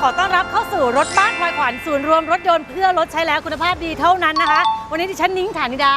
ขอต้อนรับเข้าสู่รถบ้านพลอยขวัญศูนย์รวมรถยนต์เพื่อรถใช้แล้วคุณภาพดีเท่านั้นนะคะ วันนี้ดิฉันนิ้งฐานิดา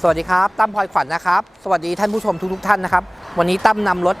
สวัสดีครับตั้มพลอยขวัญนะครับ สวัสดีท่านผู้ชมทุกๆท่านนะครับ วันนี้ตั้มนำรถ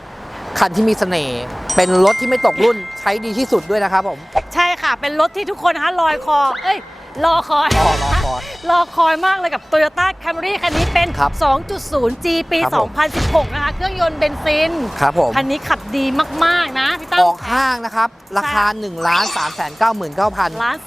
คันที่มีเสน่ห์ เป็นรถที่ไม่ตกรุ่นใช้ดีที่สุดด้วยนะครับผม ใช่ค่ะ เป็นรถที่ทุกคนนะคะลอยคอ เอ้ย รอคอย รอรอ คอย รอคอยมากเลยกับ Toyota Camry คันนี้เป็น ครับ 2.0G ปี ครับผม 2016 นะคะ เครื่องยนต์เบนซิน ครับผม คันนี้ขับดีมาก ๆ นะ พี่ตั้มออกห้างนะครับ ราคา1 3 9 9 9 0 0ล้านส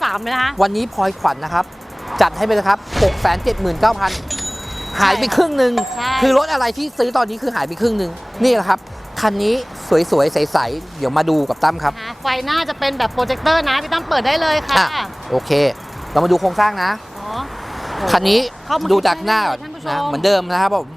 ามเลยนะคะ0วันนี้พลอยขวัญนะครับ จัดให้ไปเลยครับ6 7 9 0 0 0หายไปครึ่งหนึ่งใช่ คือรถอะไรที่ซื้อตอนนี้คือหายไปครึ่งหนึ่งนี่แหละครับ คันนี้สวยๆ ใสๆ เดี๋ยวมาดูกับตั้มครับอ่าไฟหน้าจะเป็นแบบโปรเจคเตอร์นะ พี่ตั้มเปิดได้เลยค่ะ อะ โอเค เรามาดูโครงสร้างนะอ๋อ คันนี้เข้ามาดูจากหน้าก่อนท่านผู้ชม นะเหมือนเดิมนะครับผม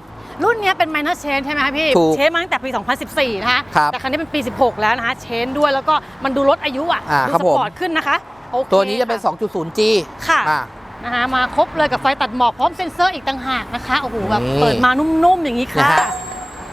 รุ่นเนี้ยเป็น minor change ใช่ไหมคะพี่ ถูกเชนมาตั้งแต่ปี 2014 นะคะ ครับแต่คันนี้เป็นปี 16 แล้วนะคะเชนด้วยแล้วก็มันดูลดอายุอะอ่าดูครับสผม ปอร์ตขึ้นนะคะโอเคตัวนี้จะเป็นค่ 2.0G ค่ะอ่านะคะมาครบเลยกับไฟตัดหมอกพร้อมเซ็นเซอร์อีกต่างหากนะคะโอ้โหแบบนี่ เปิดมานุ่มๆอย่างนี้นะค่ะฮะ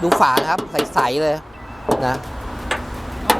ดูฝานะครับใสๆเลยนะ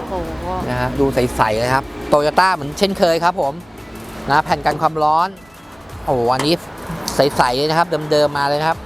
โอ้โหนะฮะดูใสๆเลยครับโตโยต้าเหมือนเช่นเคยครับผมนะแผ่นกันความร้อนโอ้โหอันนี้ ใสๆเลยนะครับ เดิมๆมาเลยครับ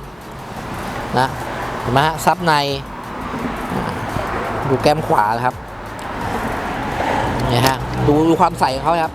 นะเห็นไหมฮะซับในดูแก้มขวาครับเนี่ยฮะดูดูความใสของเขาครับ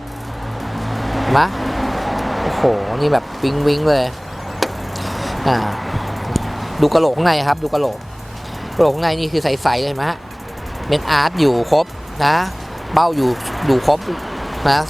เห็นไหมโอ้โหนี่แบบวิงวิงเลยอ่าดูกระโหลกข้างในครับ ดูกระโหลกกระโหลกข้างในนี่คือใสๆเลยเห็นไหมฮะเม็ดอาร์ตอยู่ครบนะเบ้าอยู่อยู่ครบนะ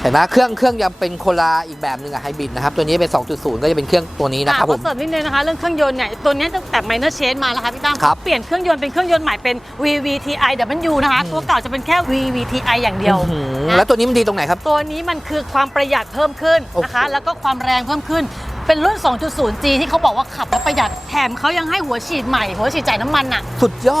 เห็นไหมเครื่องเครื่องจะเป็นโคนละอีกแบบหนึ่งอะไฮบริดนะครับตัวนี้เป็น 2.0 ก็จะเป็นเครื่องตัวนี้นะครับขผอมเสริมนิดนึงนะคะเรื่องเครื่องยนต์เนี่ยตัวเนี้ยตั้งแต่ minor change มาแล้วค่ะพี่ตั้มครับเปลี่ยนเครื่องยนต์เป็นเครื่องยนต์ใหม่เป็น VVTi W นะคะอืมตัวเก่าจะเป็นแค่ VVTi อย่างเดียวอื้อหือนะแล้วตัวนี้มันดีตรงไหนครับ ตัวนี้มันคือความประหยัดเพิ่มขึ้นนะคะโอ้โหแล้วก็ความแรงเพิ่มขึ้น เป็นรุ่น 2.0G ที่เขาบอกว่าขับแล้วประหยัด แถมเขายังให้หัวฉีดใหม่ หัวฉีดจ่ายน้ำมันน่ะ สุดยอ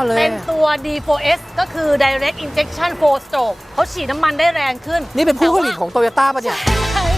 ดเลย เป็นตัว D4S ก็คือ Direct Injection 4 Stroke เขาฉีดน้ำมันได้แรงขึ้น นี่เป็นผู้ผลิตของโตโยต้าปะเนี่ย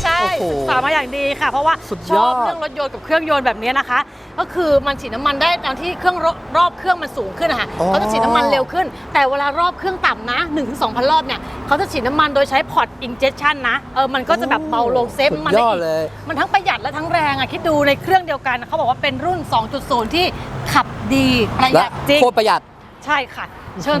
ใช่ใช่โอ้โหศึกษามาอย่างดีค่ะ เพราะว่าสุดชยออบดเรื่องรถยนต์กับเครื่องยนต์แบบนี้นะคะ ก็คือมันฉีดน้ำมันได้ตอนที่เครื่องรรอบเครื่องมันสูงขึ้นนะคะอ๋อ เขาจะฉีดน้ำมันเร็วขึ้น แต่เวลารอบเครื่องต่ำนะ 1-2,000 รอบเนี่ยเขาจะฉีดน้ำมันโดยใช้พอร์ตอินเจ t ชันนะเออมันก็จะแบบเบาลงเซฟสุดมันยได้อดอีกเลยมันทั้งประหยัดและทั้งแรงอะคิดดูในเครื่องเดียวกันเขาบอกว่าเป็นรุ่น 2.0 ที่ขับดีประหและยัดจริงโคตรประหยัด ใช่ค่ะ เชิญ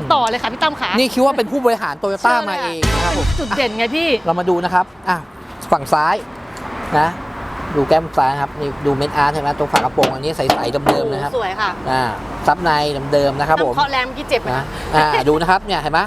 ต่อเลยค่ะพี่ตั้มขานี่คิดว่าเป็นผู้บริหารโตโยต้ามาเองนะครับผม จุดเด่นไงพี่ เรามาดูนะครับ อะ ฝั่งซ้ายนะดูแก้มซ้ายนะครับนี่ดูเม็ดอาร์ตใช่ไหมตรงฝากระโปรงอันนี้ใสๆเดิมๆนะครับสวยค่ะอ่าซับในเดิมๆนะครับผมน้ำเคาะแรงเมื่อกี้เจ็บไหมนะคะอ่าดูนะครับเนี่ยเห็นไหม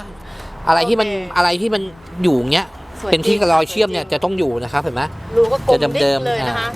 อะไรที่มันโอเคอะไรที่มันอยู่อย่างเงี้ยสวยเป็นที่จริงรอยเชื่อมเนี่ยจะต้องอยู่นะครับเห็นไหมรูก็กลมจะดิ๊เดิกมๆเลยนะคะ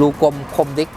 รูกลมคมดิก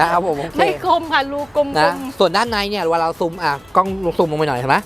นะครับผมโอเคไม่กลมค่ะรูกลมนะส่วนด้านในเนี่ยเวลาเราซูมอะกล้องซูมลงไปหน่อยเห็นไหม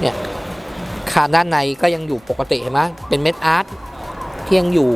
เนี่ยคานด้านในก็ยังอยู่ปกติเห็นไหมเป็นเม็ดอาร์ต ที่ยังอยู่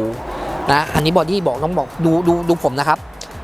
นะอันนี้บอดี้บอกต้องบอกดูดูดูผมนะครับ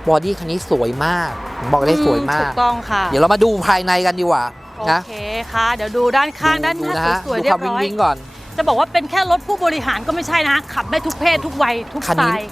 บอดี้คันนี้สวยมากผมบอกได้สวยมาถูกกต้องค่ะ เดี๋ยวเรามาดูภายในกันดีกว่าโอนะเคค่ะ เดี๋ยวดูด้านข้างด้านหดูน้านะฮะสวยๆดูเรีคยวามบวิงร้อยวิงก่อน จะบอกว่าเป็นแค่รถผู้บริหารก็ไม่ใช่นะขับได้ทุกเพศทุกวัยทุกคัสนไตนี้ล์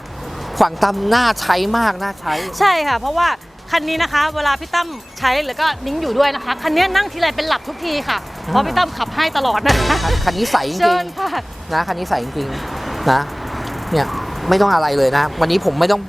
ฝั่งตำน่าใช้มากน่าใช้ ใช่ค่ะ เพราะว่าคันนี้นะคะ เวลาพี่ตั้มใช้แล้วก็นิ้งอยู่ด้วยนะคะคันนี้นั่งทีไรเป็นหลับทุกทีค่ะเพราะพี่ตั้มขับให้ตลอดนะคะคันคันนี้ใสจเชิริงญค่ะๆนะคันนี้ใสจริงๆนะ เนี่ยไม่ต้องอะไรเลยนะ วันนี้ผมไม่ต้อง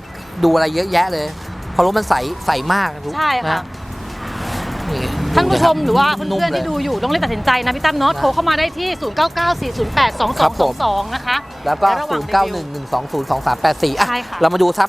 ดูอะไรเยอะแยะเลย เพราะรถมันใสใสมากรู้ใช่ค่ะ นนี่ท่านผู้ชมหรือว่านุ่มเพื่อนๆเลยที่ดูอยู่ต้องรีบตัดสินใจนะพี่ตั้มเนาะนะโทรเข้ามาได้ที่ครับผม0994082222 นะคะแล้วก็และระหว่าง0 9 1 1 2 0 2 3 8 4อะใช่ค่ะ เรามาดูซับ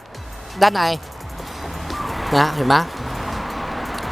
ด้านในนะเห็นไหม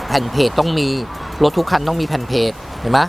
แผ่นเพจต้องมี รถทุกคันต้องมีแผ่นเพจเห็นไหม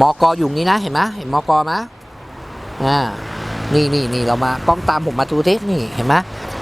มอกออยู่นี้นะเห็นไหมเห็นมอกอไหมอ่า นี่นี่นี่เรามากล้องตามผมมาดูทินี่เห็นไหม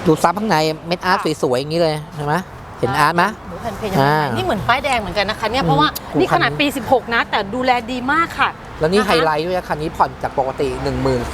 ดูซับข้างในเม็ดอาร์ตสวยๆอย่างนี้เลยเห็นไหมเห็นอาร์ตไหม หมูแผ่นเพลงยังไงอ่านี่เหมือนป้ายแดงเหมือนกันนะคะเนี่ยอืมเพราะว่ากูนี่ขนาดคันปี 16 นะ แต่ดูแลดีมากค่ะ แล้วนี่นะคะไฮไลท์ด้วยนะคันนี้ผ่อนจากปกติ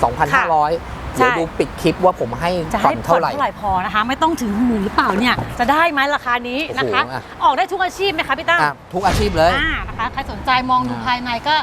12,500ใช่ เดี๋ยวดูปิดคลิปว่าผมให้จะผ่ให้อนผ่อเท่านไหร่ เท่าไหร่พอนะคะ ไม่ต้องถึงหมื่นหรือเปล่าเนี่ย จะได้ไหมราคานี้นะคะ โอ้โหอะ ออกได้ทุกอาชีพไหมคะพี่ตั้มอะทุกอาชีพเลย อ่านะคะใครสนใจมองดูอ่าภายในก็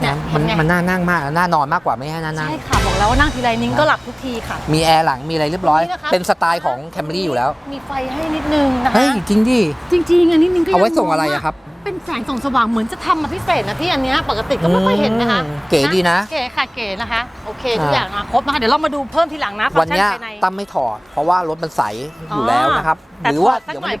เนี่ยนะเห็มันนไงมันน่านั่งมากน่านอนมากกว่าไม่ให้น่านั่ง ใช่ค่ะบอกแล้วว่านั่งทีไรนิ้งก็หลับทุกทีค่ะ มีแอร์หลังมีอะไรเรียบร้อย นี่นะคะ เป็นสไตล์ของแคมรี่อยู่แล้ว มีไฟให้นิดนึงนะคะ เฮ้ย จริงดิ จริงๆอันนี้นิ้งก็เอาไว้ยังส่งอะไรมอะครับเป็นแสงส่องสว่างเหมือนจะทำมาพิเศษนะพี่อันเนี้ยปกติก็ไม่ค่อยเห็นนะคะอืมเก๋ดีนะ เก๋ค่ะเก๋นะคะ โอเคทุกอ่าอย่างมาครบนะคะเดี๋ยวเรามาดูเพิ่มทีหลังนะฟัวังนก์ชันเนี้ยภายใน ตั้มไม่ถอด เพราะว่ารถมันใสอยู่แล้วนะครับแต่หรือว่าถอดสักเดี๋ยวหน่มันอยจะ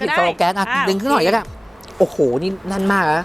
ผิดก็ได้สโลแกนอะอ่า ดึงขึ้นหน่อยก็ได้ โอ้โห นี่นั่นมากนะ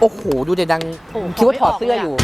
โอ้โห ดูเดดังโอ้โหคิดว่าถอดไม่ออกเสื้อเลยอะอยู่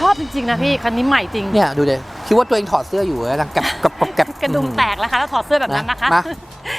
ชอบจริง ๆ นะพี่ คันนี้ใหม่จริง เนี่ยดูเดคิดว่าตัวเองถอดเสื้ออยู่แล้วดังกับกับกับกับกระดุมแตกแล้วค่ะถ้าถอดเสื้อแบบนั้นนะคะมา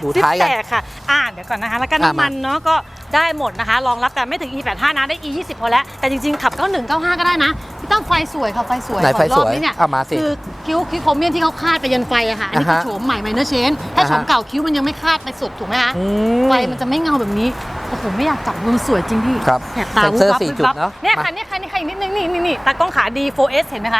ดูซิปท้ายกัแตนกค่ะ อ่าเดี๋ยวก่อนนะคะ แล้วก็อะน้ำมันเนาะก็ได้หมดนะคะรองรับแต่ไม่ถึง E85 นะได้ E20 พอแล้ว แต่จริงๆ ขับ 91 95 ก็ได้นะพี่ตั้งไฟสวยค่ะไฟสวยไหนไฟขอรอบสวยนี้เนี่ยเอามาสิคือคิ้วคิ้วโครเมียมที่เขาคาดไปยันไฟอะค่ะอันนี้คืออ่าฮะโฉมใหม่ไมเนอร์เชนถ้าโฉมอ่าฮะเก่าคิ้วมันยังไม่คาดไปสุดถูกไหมคะอืไฟมันจะไม่เงาแบบนี้โอ้โหไม่อยากจับมันสวยจริงพี่ครับแหกตาเซ็นเซอร์วุบวับสี่วุบจุดวับเนอะเนี่ยมาค่ะเนี่ยค่ะนี่ค่ะอีกนิดนึงนี่นี่นี่ตากล้องขา D4S เห็นไหมค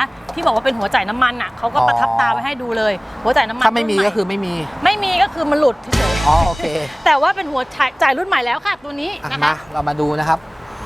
ะ ที่บอกว่าเป็นหัวจ่ายน้ำมันอะเขาก็ประทับตาไว้ให้ดูเลย หัวจ่ายน้ำมันถ้าไม่มีรุ่นใหก็คือไม่มี ไม่มีก็คือมันหลุดเฉยอ๋อโอเคๆแต่ว่าเป็นหัวจ่ายจ่ายรุ่นใหม่แล้วค่ะตัวนี้อะนะมาคะเรามาดูนะครับ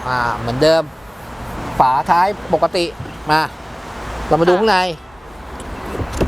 อ่าเหมือนเดิม ฝาท้ายปกติมา เรามาดูข้างใน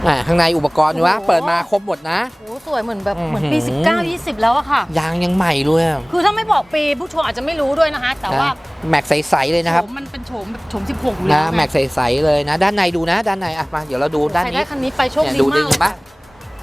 อ่าข้างในอุปกรณ์อยู่วะเปิดมาครบหมดนะ โอ้สวยเหมือนแบบอื้อหือเหมือนปี19 20 แล้วอะค่ะ ยางยังใหม่เลยอะคือถ้าไม่บอกปีผู้ชมอาจจะไม่รู้ด้วยนะคะ แต่ว่านะแม็กใสๆเลยนะครับโฉมมันเป็นโฉมแบบโฉม 16อยู่แล้นะวไงแม็กใสๆเลยนะ ด้านในดูนะ ด้านในอะมาเดี๋ยวเราดูด้านใครนี้ ได้คันนี้ไปโชคเนี่ยดีดูมาดึกงเลยปะ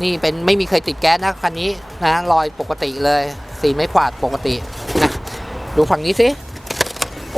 นี่เป็นไม่มีเคยติดแก๊สนะคันนี้นะรอยปกติเลยสีไม่ขวาดปกตินะดูฝั่งนี้สิโ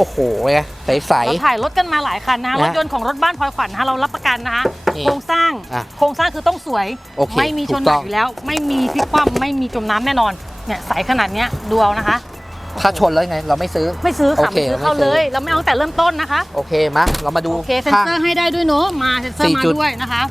อ้โหไงใส เราถ่ายรถกันมาหลายคันนะคะนะรถยนต์ของรถบ้านพลอยขวัญนะคะเรารับประกันนะคะนี่โครงสร้างอะโครงสร้างคือต้องสวย โอเคไม่มีชนถูกหต้นัอกง อยู่แล้ว ไม่มีพลิกคว่ำไม่มีจมน้ำแน่นอนเนี่ยใสขนาดเนี้ยดูเอานะคะ ๆถ้าชนแล้วไงเราไม่ซื้อ ไม่ซื้อค่ะโอเคไม่ซื้อเข้าไม่ซื้เลอยเราไม่เอาตั้งแต่เริ่มต้นนะคะ โอเคมาเรามาดูโอเคเซ็นข้างเซอร์ให้ได้ด้วยเนอะมาเซ็นเซอร์สี่มาจุด ด้วยนะคะ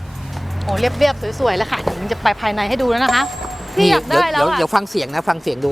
โอ้เรียบๆสวยๆแล้วค่ะเดี๋ยวมันจะไปภายในให้ดูแล้วนะคะพี่อยากได้แล้วเดี๋ยวอะเดี๋ยวฟังเสียงนะ ฟังเสียงดู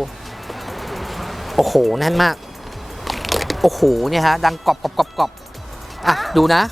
โอ้โหแน่นมาก โอ้โหเนี่ยฮะดังกรอบกรอบกรอบกรอบอะดูนะ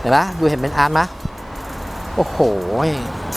เห็นไหมดูเห็นเป็นอาร์ตไหมโอ้โห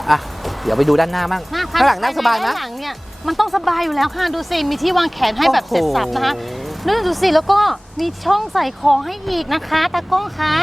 อะเดี๋ยวไปดูด้านหน้าบ้างมาข้างหลังนั่งสบายไหมข้างหลังเนี่ยมันต้องสบายอยู่แล้วค่ะดูสิมีที่วางแขนให้แบบเสร็จสับนะคะโอ้โหนี่ดูสิแล้วก็มีช่องใส่ของให้อีกนะคะตากล้องคะ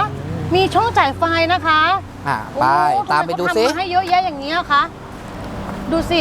มีช่องจ่ายไฟนะคะอะไปโอ้ตามไปดูทำซิมาให้เยอะแยะอย่างนี้ยคะดูสิ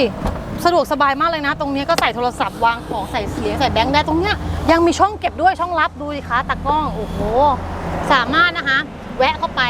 สะดวกสบายมากเลยนะ ตรงนี้ก็ใส่โทรศัพท์วางของใส่เสียงใส่แบงค์ได้ตรงเนี้ยยังมีช่องเก็บด้วยช่องลับดูสิคะตากล้องโอ้โหสามารถนะคะ แวะเข้าไป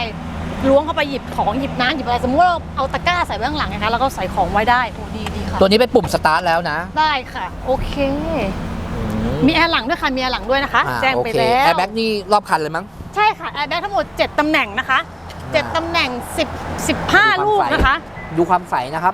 ล้วงเข้าไปหยิบของหยิบน้ำหยิบอะไรสมมติว่าเราเอาตะกร้าใส่ไว้ข้างหลังนะคะแล้วก็ใส่ของไว้ได้โอ้ดีดีค่ะตัวนี้เป็นปุ่มสตาร์ทแล้วนะได้ค่ะ โอเคอืมมีแอร์หลังด้วยค่ะมีแอร์หลังด้วยนะคะ อะแจ้งโอไปเคแล้วแอร์แบ็กนี่รอบคันเลยมั้ง ใช่ค่ะแอร์แบ็กทั้งหมด 7ตำแหน่งนะคะอ่า7ตำแหน่ง10 15 ลูกนะคะ ดูความใสนะครับ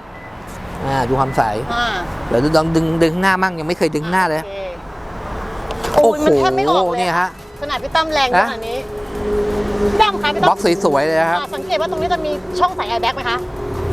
อ่าดูความใส อ่าเดี๋ยวลองดึงดึงหน้ามั่งยังไม่เคยดึงหน้าเลย โอ้ยมันแทบไม่ออกเลยเนี่ยฮะ ขนาดพี่ตั้มแรงขนะนาดนี้พี่ตั้มคะพี่บตั้ล็อกสวยๆเลยนะครับ อ่าสังเกตว่าตรงนี้จะมีช่องใส่แอร์แบ็กไหมคะ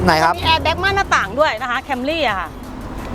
ไหนครับ มีแอร์แบ็กม่านหน้าต่างด้วยนะคะแคมรี่อะค่ะ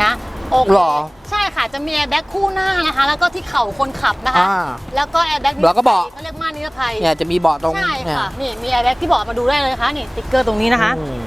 นะโอเคหรอใช่ค่ะจะมีแอร์แบ็กคู่หน้านะคะ แล้วก็ที่เข่าคนขับนะคะ อ่าแล้วก็แอร์แบ็กแล้วก็เบาะ เขาเรียกม่านนิรภัยเนี่ยจะมีเบาะตรงใช่เนี่ยค่ะนี่มีแอร์แบ็กที่บอกมาดูได้เลยนะคะนี่สติ๊กเกอร์ตรงนี้นะคะ อืม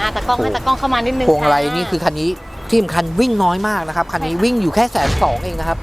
อ่าตะกล้องให้ตะกล้องเข้ามานิดนึงพวงอะไรค่ะนี่คือคันนี้ที่สำคัญวิ่งน้อยมากนะครับคันนี้วิ่งอยู่แค่แสนสองเองนะครับ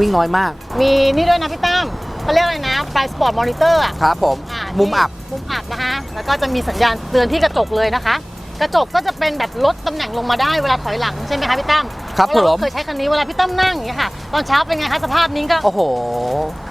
วิ่งน้อยมาก มีนี่ด้วยนะพี่ตั้มเขาเรียกอะไรนะไฟสปอร์ตมอนิเตอร์อะครับผมอ่ามุมอับ มุมอับนะคะแล้วก็จะมีสัญญาณเตือนที่กระจกเลยนะคะ กระจกก็จะเป็นแบบลดตำแหน่งลงมาได้เวลาถอยหลังใช่ไหมคะพี่ตั้มครับเพาะผเรามเคยใช้คันนี้เวลาพี่ตั้มนั่งอย่างเงี้ยค่ะ ตอนเช้าเป็นไงคะสภาพนี้ก็โอ้โห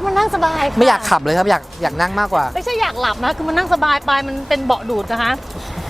มันนั่งสบายค่ะ ไม่อยากขับเลยครับอยากอยากนั่งมากกว่า ไม่ใช่อยากหลับนะ คือมันนั่งสบายไปมันเป็นเบาะดูดนะคะ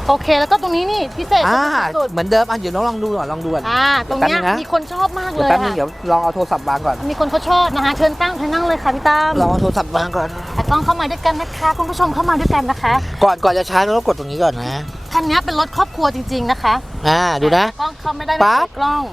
โอเคแล้วก็ตรงนี้นี่พิเศษอ่าสุดเหมือนเดิมอะเดี๋ยวลองลองดูก่อนลองดูก่อนๆอ่าตรงเนี้ยแป๊บนึงนะมีคนชอบมากเลเดี๋ยวยแป๊บนึงอะเดี๋ยวลองเอาโทรศัพท์วางก่อน มีคนเขาชอบนะคะเชิญตั้งเชิญนั่งเลยค่ะพี่ตั้มลองเอาโทรศัพท์วางก่อนแต่ต้องเข้ามาด้วยกันนะคะคุณผู้ชมเข้ามาด้วยกันนะคะ ก่อนก่อนจะใช้เราต้องกดตรงนี้ก่อนนะคันนี้เป็นรถครอบครัวจริง ๆนะคะอ่าดูนะกล้องเข้าไม่ได้ปั๊บในกล้อง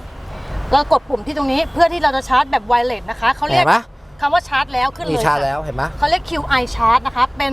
เรากดปุ่มที่ตรงนี้เพื่อที่เราจะชาร์จแบบไวเลสนะคะเขาเรีเห็ยกนไหม คำว่าชาร์จแล้วขึ้นเลนี่ยชาร์จค่ะแล้วเห็นไหมเขาเรียก QI Charge นะคะเป็น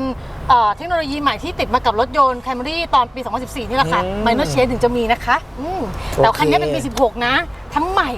เอ่อเทคโนโลยีใหม่ที่ติดมากับรถยนต์ Camry ตอนปี 2014 นี่แหละค่ะอืมไมเนอร์เชนถึงจะมีนะคะอืมแต่โอเคคันนี้เป็นปี 16 นะ ทั้งใหม่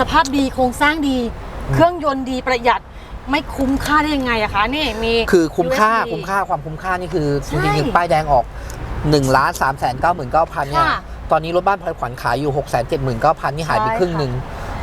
สภาพดีโครงสร้างดี เครื่องยนต์ดีประหยัดไม่คุ้มค่าได้ยังไงอะคะนี่มีคือคุ้มค่า USB คุ้มค่าความคุ้มค่านี่คือใช่จริงๆป้ายแดงออก1ล้าน3แสน9 9 0 0 0เนี่ยค่ะตอนนี้รถบ้านพลอยขวัญขายอยู่6 7 9 0 0 0นี่หายไปใช่ครึ่งหนึ่ง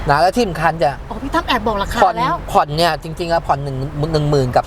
นะแล้วที่สำคัญจะโอ้พี่ตั้มแอบบอกราคาผ่อนแล้ว ผ่อนเนี่ยจริงๆแล้วผ่อนหนึ่งหนึ่งหมื่นกับ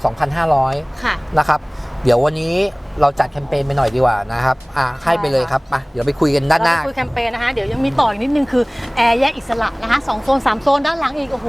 2,500ค่ะนะครับเดี๋ยววันนี้เราจัดแคมเปญไปหน่อยดีกว่านะครับอะให้ไปเลยครับมาเดี๋ยวไปคุยกันด้านหน้าเราจะคุยแคมเปญนะคะเดี๋ยวยังมีต่ออีกนิดนึงคือแอร์แยกอิสระนะคะสองโซนสามโซนด้านหลังอีกโอ้โห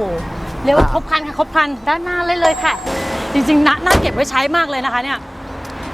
เรียกว่าอ่าครบครันค่ะครบครันด้านหน้าเลยเลยค่ะ จริงๆนะน่าเก็บไว้ใช้มากเลยนะคะเนี่ย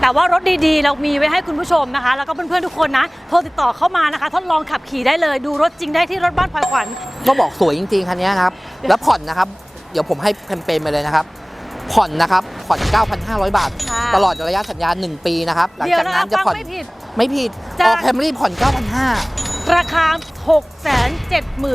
แต่ว่ารถดีๆ เรามีไว้ให้คุณผู้ชมนะคะ แล้วก็เพื่อนๆทุกคนนะ โทรติดต่อเข้ามานะคะ ทดลองขับขี่ได้เลย ดูรถจริงได้ที่รถบ้านพลอยขวัญ ก็บอกสวยจริงๆคันนี้นะครับ แล้วผ่อนนะครับ เดี๋ยวผมให้แคมเปญไปเลยนะครับ ผ่อนนะครับ ผ่อน 9,500 บาท ค่ะ ตลอดระยะสัญญา 1 ปีนะครับ หลังเดี๋ยวจากนะนั้คะนจะฟังผ่อนไม่ผิด ไม่ผิดจากออกแคมรี่ผ่อน 9,500 ราคา 6 7 9 0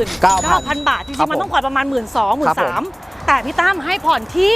0 0 บาทจครัริบงๆ มันต้องผ่อนประมาณ 1 2 0 0 0ครับผม1 3แต่พี่ตั้มให้ผ่อนที่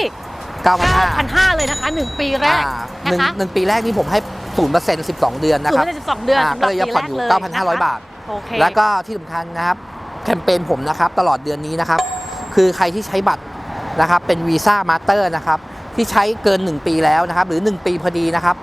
9,500 9,500 เลยนะคะ 1 ปีแรกอ่าหนะนึ่งคะหนึ่งปีแรกนี่ผมให้ศูนย์เปอร์เซ็นต์สิบสองเดือนนะสูงครับได้12เดือนอ่าสำหก็รับเลยจะปีผ่แรอนกอยู่เลย9,500 บาท โอเค แล้วก็ที่สำคัญนะครับแคมเปญผมนะครับตลอดเดือนนี้นะครับคือใครที่ใช้บัตรนะครับเป็นวีซ่ามาสเตอร์นะครับที่ใช้เกิน 1 ปีแล้วนะครับหรือ 1 ปีพอดีนะครับ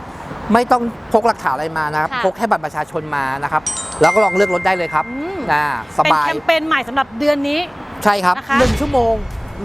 ไม่ต้องพกหลักฐานอะไรมานะครับค่ะ พกแค่บัตรประชาชนมานะครับแล้วก็ลองเลือกรถได้เลยครับอืมอ่าสเป็นบายแคมเปญใหม่สำหรับเดือนนี้ ใช่ครับนะคะหนึ่งชั่วโมง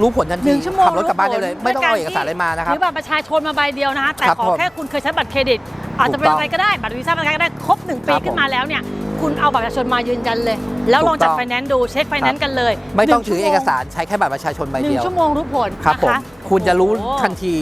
รู้ผลทันหทีนึ่งชั่วโมงขับรถกลับบ้านได้เลยผไม่ต้องเอาเอกสารอะไรมานะคหรับรือบัตรประชาชนมาใบเดียวนะคะแต่ครับขอผมแค่คุณเคยใช้บัตรเครดิต อาจจะเป็นถูกต้องอะไรก็ได้บัตรวีซ่าอะไรก็ได้ครบ1ปีครับผมขึ้นมาแล้วเนี่ยคุณเอาบัตรประชาชนมายืนยันเลย แล้วลองจัดถูกต้องไฟแนนซ์ดูเช็คไฟแนนซ์กันเลย ไม่ต้องหนึ่ถือชั่วเอโมงกสารใช้แค่บัตรประชาชนใบหนึ่งเดียวชั่วโมงรู้ผลครับนะผมคะคุณจะรู้โอ้ทันที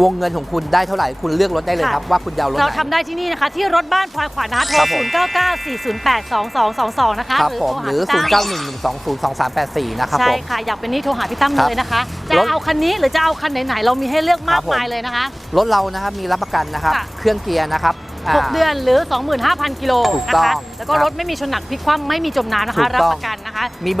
วงเงินของคุณได้เท่าไหร่คุณเลือกรถได้เลยค่ะครับ ว่าคุณจะเอารถเราไหนทำได้ที่นี่นะคะ ที่รถบ้านพลอยขวัญนะคะโทรครับผม 0 9 9 4 0 8 2 2 2 2 นะคะครับผมโทหรือาพี่ตั้ม0 9 1 1 2 0 2 3 8 4 นะครับใช่ผม ค่ะ อยากเป็นนี่โทรหาพี่ตั้มครับเลยนะคะ จะรถเอาคันนี้หรือจะเอาคันไหน ๆ เรามีให้เลือกมาครักบผม มายเลยนะคะ รถเรานะครับมีรับประกันนะครับ ค่ะ เครื่องเกียร์นะครับา 6 เดือนหรือ 25,000 กิโลถูกนะต้อคะงแล้วก็ครับรถไม่มีชนหนักพลิกคว่ำไม่มีจมน้ำนะถูคะกรับต้องประกันนะคะมีบ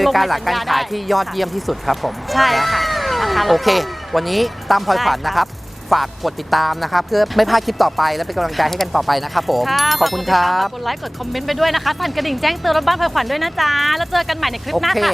ริการหลังการลงในสัญญขายได้ที่ยอดเยี่ยมที่สุดครับผมใช่นะค่ะนะคะ โอเค วันนี้ตั้มพลอยขวัญได้ค่ะนะครับ ฝากกดติดตามนะครับ เพื่อไม่พลาดคลิปต่อไปและเป็นกำลังใจให้กันต่อไปนะครับผมค่ะขอบคุณครัฝากบกดติดตามฝากกดไลค์กดคอมเมนต์ไปด้วยนะคะสั่นกระดิ่งแจ้งเตือนรถบ้านพลอยขวัญด้วยนะจ๊ะแล้วเจอกันใหม่ในคลิปโอหน้าเค ค่ะ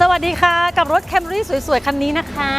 สวัสดีค่ะ กับรถแคมรี่สวยๆคันนี้นะคะ